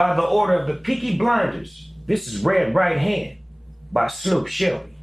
By the order of the Peaky Blinders, this is Red Right Hand by Snoop Shelby.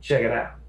Check it out.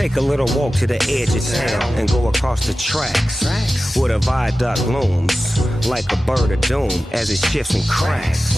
Take a little walk to the edge of town and go across the tracks. Where the viaduct looms like a bird of doom as it shifts and cracks.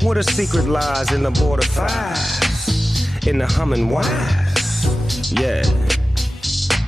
Where the secret lies in the border fires, in the humming wires. Yeah.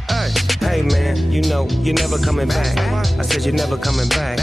Hey, hey man, you know you're never coming back. I said you're never coming back.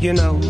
You know,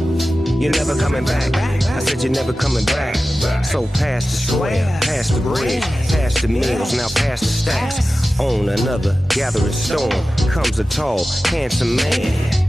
you're never coming back. I said you're never coming back. So past the square, past the bridge, past the meals, now past the stacks. On another gathering storm comes a tall, handsome man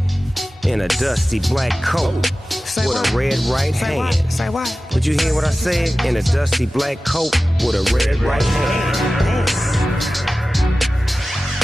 in a dusty black coat with a red right hand. Say what? Did you hear what I said? In a dusty black coat with a red right hand.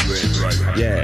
Red right hand. Yeah.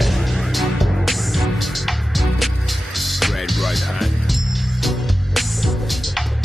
Red right hand.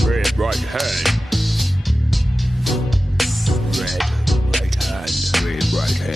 Red right hand.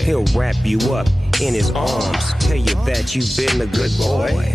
He'll wrap you up in his arms, tell you that you've been a good boy.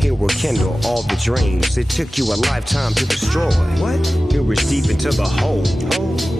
He'll rekindle all the dreams it took you a lifetime to destroy. What? He'll reach deep into the hole,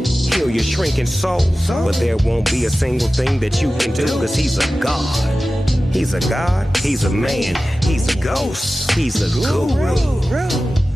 heal your shrinking soul. But there won't be a single thing that you can do, cause he's a god. He's a god, he's a man, he's a ghost, he's a guru.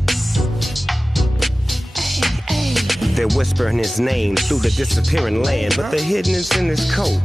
They're whispering his name through the disappearing land, but the hidden is in his coat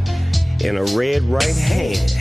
in a red right hand.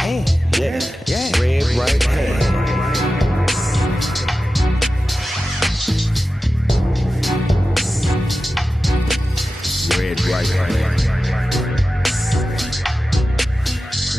Yeah, Yeah. red right hand. Red right hand.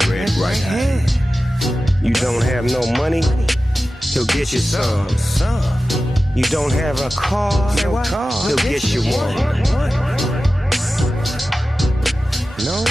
Red right hand. You don't have no money, he'll get you some. You don't have a car, Say what? You one. No?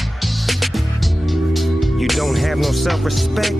You don't have no self-respect,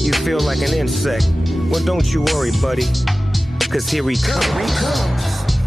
you feel like an insect. Well, don't you worry, buddy, cause here he comes.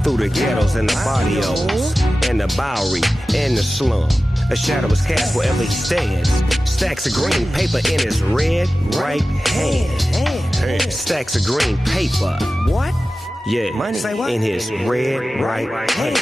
Through the ghettos and the barrios, and the Bowery, and the slum. A shadow is cast wherever he stands. Stacks of green paper in his red right hand. Stacks of green paper. What? Yeah, Money. Say what? in his red right hand.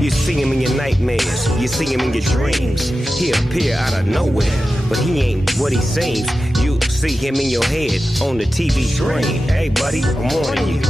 You see him in your nightmares, you see him in your dreams. He'll appear out of nowhere, but he ain't what he seems. You see him in your head on the TV screen. Hey, buddy, I'm warning you.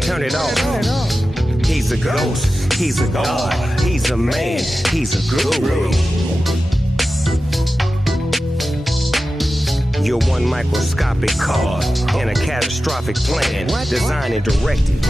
Turn it off. He's a ghost, he's a god, he's a man, he's a guru. You're one microscopic card in a catastrophic plan, designed and directed.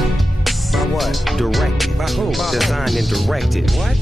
By what? Directed. By who? Designed and directed. What?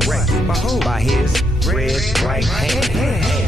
Directed. By who? By his red right hand.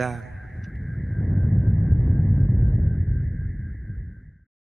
cantar